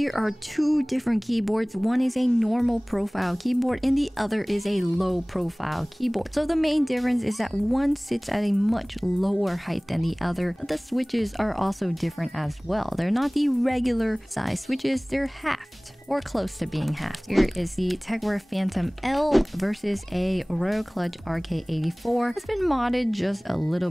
Here are two different keyboards. One is a normal profile keyboard and the other is a low profile keyboard. So the main difference is that one sits at a much lower height than the other, but the switches are also different as well. They're not the regular size switches, they're halved or close to being half. Here is the Tecware Phantom L versus a Royal Kludge RK84. It's been modded just a little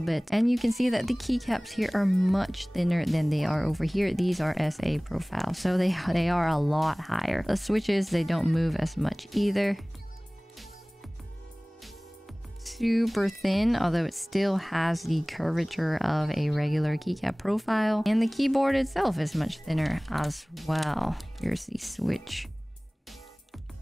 bit and you can see that the keycaps here are much thinner than they are over here. These are SA profile, so they, they are a lot higher. The switches, they don't move as much either super thin, although it still has the curvature of a regular keycap profile. And the keyboard itself is much thinner as well. Here's the switch.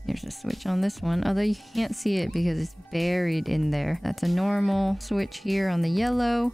Here's a switch on this one, although you can't see it because it's buried in there. That's a normal switch here on the yellow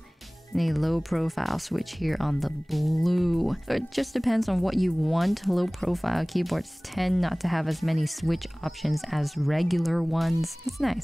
and a low profile switch here on the blue. So it just depends on what you want. Low profile keyboards tend not to have as many switch options as regular ones. It's nice.